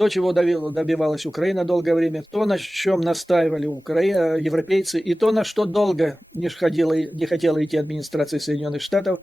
то, чего добивалась Украина долгое время, то, на чем настаивали Украина, европейцы, и то, на что долго не, ходила, не хотела идти администрация Соединенных Штатов,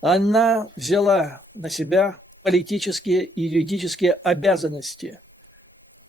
она взяла на себя политические и юридические обязанности,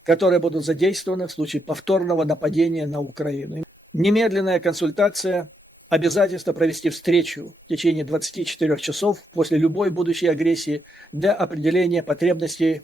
которые будут задействованы в случае повторного нападения на Украину. Немедленная консультация, обязательство провести встречу в течение 24 часов после любой будущей агрессии для определения потребностей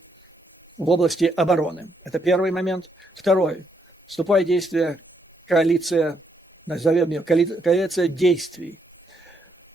в области обороны. Это первый момент. Второй. Вступает в действие коалиция, назовем ее коали- коалиция действий,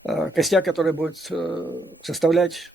э, костяк, который будет э, составлять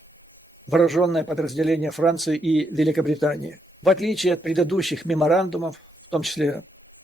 вооруженное подразделение Франции и Великобритании. В отличие от предыдущих меморандумов, в том числе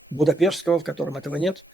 Будапештского, в котором этого нет,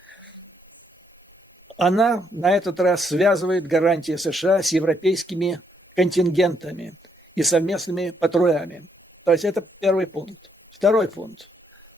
она на этот раз связывает гарантии США с европейскими контингентами и совместными патрулями. То есть это первый пункт. Второй пункт.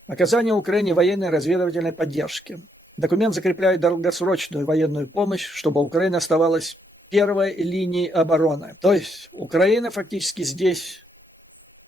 Оказание Украине военной разведывательной поддержки. Документ закрепляет долгосрочную военную помощь, чтобы Украина оставалась первой линией обороны. То есть Украина фактически здесь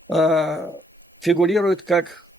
э, фигурирует как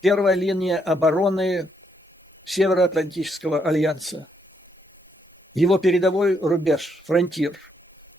первая линия обороны Североатлантического альянса. Его передовой рубеж, фронтир.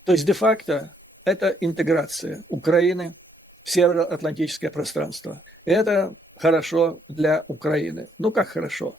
То есть де-факто это интеграция Украины в североатлантическое пространство. И это хорошо для Украины. Ну как хорошо?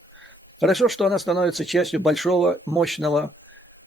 Хорошо, что она становится частью большого, мощного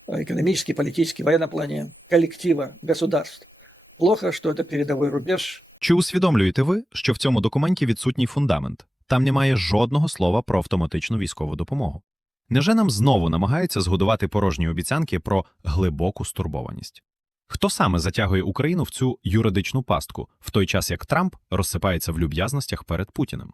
э, экономически, политически, в военном плане коллектива государств. Плохо, що це передовий рубеж. Чи усвідомлюєте ви, що в цьому документі відсутній фундамент? Там немає жодного слова про автоматичну військову допомогу. Невже нам знову намагаються згодувати порожні обіцянки про глибоку стурбованість? Хто саме затягує Україну в цю юридичну пастку, в той час як Трамп розсипається в люб'язностях перед Путіним?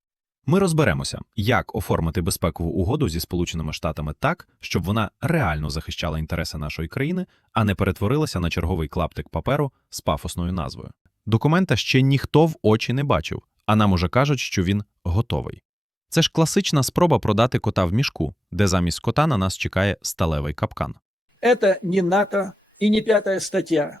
Ми розберемося, як оформити безпекову угоду зі Сполученими Штатами так, щоб вона реально захищала інтереси нашої країни, а не перетворилася на черговий клаптик паперу з пафосною назвою. Документа ще ніхто в очі не бачив, а нам уже кажуть, що він готовий. Це ж класична спроба продати кота в мішку, де замість кота на нас чекає сталевий капкан. Это не НАТО и не пятая статья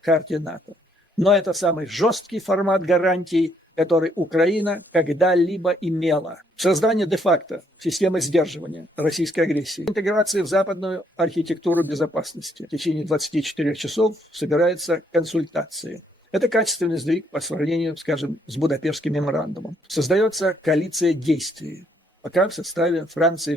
карте НАТО. Но это самый жесткий формат гарантий, который Украина когда-либо имела. Создание де-факто системы сдерживания российской агрессии. Интеграция в западную архитектуру безопасности. В течение 24 часов собираются консультации. Это качественный сдвиг по сравнению, скажем, с Будапештским меморандумом. Создается коалиция действий, пока в составе Франции и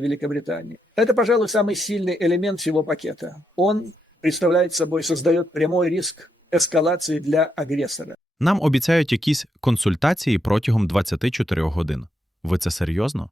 Великобритании. Это, пожалуй, самый сильный элемент всего пакета. Он представляет собой, создает прямой риск эскалации для агрессора. Нам обіцяють якісь консультації протягом 24 годин. Ви це серйозно?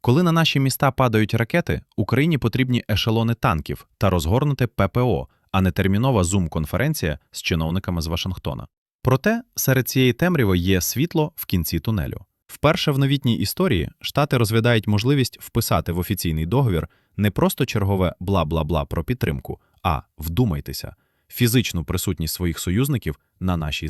Коли на наші міста падають ракети, Україні потрібні ешелони танків та розгорнуте ППО, а не термінова зум-конференція з чиновниками з Вашингтона. Проте серед цієї темряви є світло в кінці тунелю. Вперше в новітній історії Штати розглядають можливість вписати в офіційний договір не просто чергове бла-бла-бла про підтримку, а вдумайтеся, фізичну присутність своїх союзників на нашій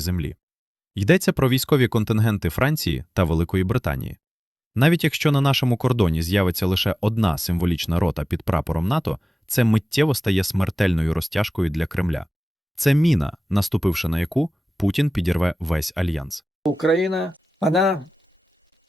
землі. Йдеться про військові контингенти Франції та Великої Британії. Навіть якщо на нашому кордоні з'явиться лише одна символічна рота під прапором НАТО, це миттєво стає смертельною розтяжкою для Кремля. Це міна, наступивши на яку Путін підірве весь альянс. Украина, она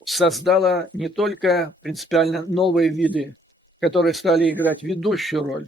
создала не только принципиально новые виды, которые стали играть ведущую роль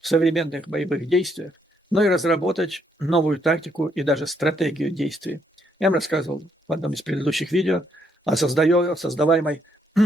в современных боевых действиях, но и разработать новую тактику и даже стратегию действий. Я вам рассказывал в одном из предыдущих видео о создаваемой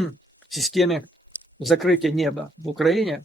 системе закрытия неба в Украине,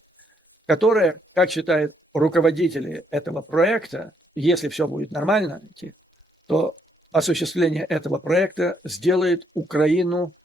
которая, как считают руководители этого проекта, если все будет нормально то осуществление этого проекта сделает Украину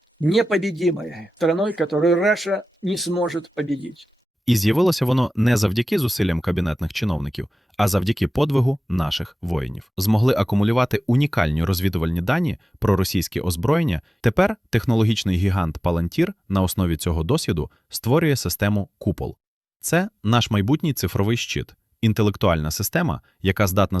непобедимой страной, которую Раша не сможет победить. І з'явилося воно не завдяки зусиллям кабінетних чиновників, а завдяки подвигу наших воїнів. Змогли акумулювати унікальні розвідувальні дані про російське озброєння. Тепер технологічний гігант Palantir на основі цього досвіду створює систему Купол. Це наш майбутній цифровий щит, інтелектуальна система, яка здатна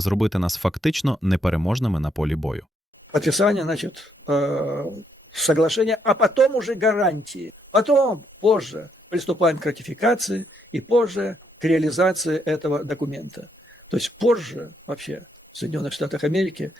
зробити нас фактично непереможними на полі бою. Подписание, значит, э, соглашения, а потом уже гарантии. Потом, позже, приступаем к ратификации и позже к реализации этого документа. То есть позже вообще в Соединенных Штатах Америки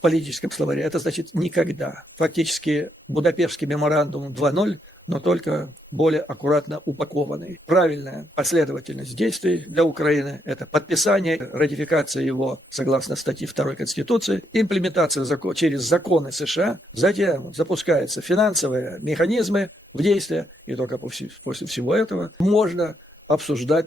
политическом словаре, это значит никогда. Фактически Будапештский меморандум 2.0, но только более аккуратно упакованный. Правильная последовательность действий для Украины – это подписание, ратификация его согласно статье 2 Конституции, имплементация зако- через законы США, затем запускаются финансовые механизмы в действие, и только после всего этого можно обсуждать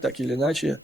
так или иначе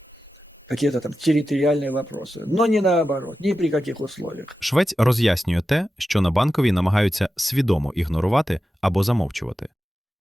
какие-то там территориальные вопросы. Но не наоборот, ни при каких условиях. Швець роз'яснює те, що на банковій намагаються свідомо ігнорувати або замовчувати.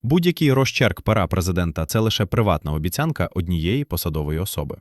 Будь-який розчерк пера президента це лише приватна обіцянка однієї посадової особи.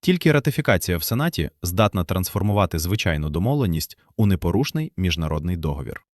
Тільки ратифікація в Сенаті здатна трансформувати звичайну домовленість у непорушний міжнародний договір.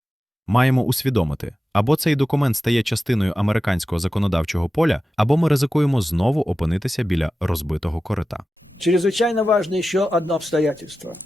Маємо усвідомити, або цей документ стає частиною американського законодавчого поля, або ми ризикуємо знову опинитися біля розбитого корита. Чрезвычайно важно еще одно обстоятельство.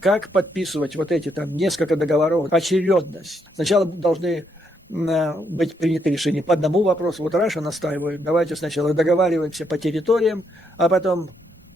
Как подписывать вот эти там несколько договоров, очередность. Сначала должны э, быть приняты решения по одному вопросу. Вот Раша настаивает, давайте сначала договариваемся по территориям, а потом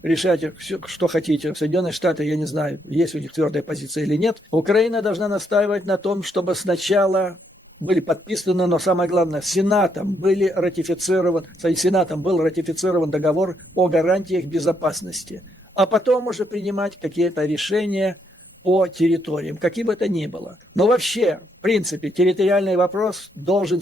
решайте, что хотите. Соединенные Штаты, я не знаю, есть у них твердая позиция или нет. Украина должна настаивать на том, чтобы сначала были подписаны, но самое главное, Сенатом были ратифицирован, кстати, Сенатом был ратифицирован договор о гарантиях безопасности, а потом уже принимать какие-то решения по территориям, каким бы это ни было. Но вообще, в принципе, территориальный вопрос должен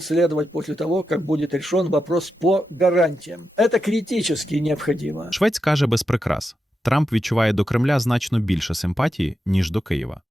следовать после того, как будет решен вопрос по гарантиям. Это критически необходимо. Швець каже без прикрас: Трамп відчуває до Кремля значно більше симпатії, ніж до Києва.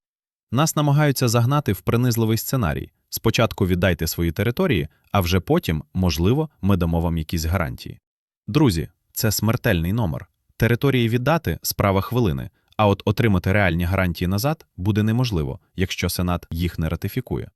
Нас намагаються загнати в принизливий сценарій. Спочатку віддайте свої території, а вже потім, можливо, ми дамо вам якісь гарантії. Друзі, це смертельний номер. Території віддати справа хвилини, а от отримати реальні гарантії назад буде неможливо, якщо Сенат їх не ратифікує.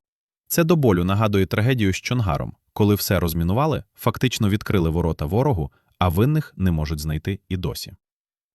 Це до болю нагадує трагедію з Чонгаром, коли все розмінували, фактично відкрили ворота ворогу, а винних не можуть знайти і досі.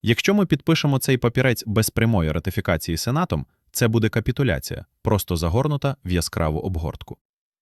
Якщо ми підпишемо цей папірець без прямої ратифікації Сенатом, це буде капітуляція, просто загорнута в яскраву обгортку.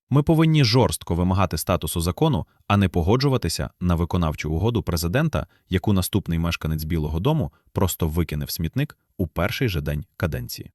Ми повинні жорстко вимагати статусу закону, а не погоджуватися на виконавчу угоду президента, яку наступний мешканець Білого Дому просто викине в смітник у перший же день каденції.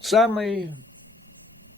Самый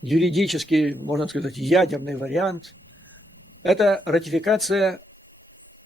юридический, можно сказать, ядерный вариант – это ратификация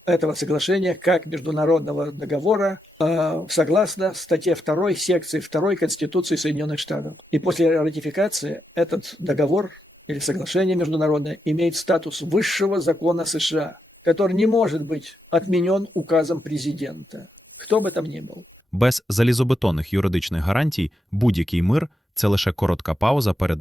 этого соглашения как международного договора э, согласно статье 2 секции 2 Конституции Соединенных Штатов. И после ратификации этот договор или соглашение международное имеет статус высшего закона США, который не может быть отменен указом президента, кто бы там ни был. Без залізобетонних юридичних гарантій будь-який мир це лише коротка пауза перед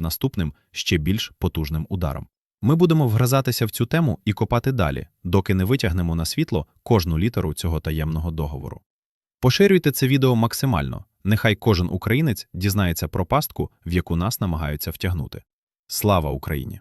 наступним ще більш потужним ударом. Ми будемо вгризатися в цю тему і копати далі, доки не витягнемо на світло кожну літеру цього таємного договору. Поширюйте це відео максимально. Нехай кожен українець дізнається про пастку, в яку нас намагаються втягнути. Слава Україні!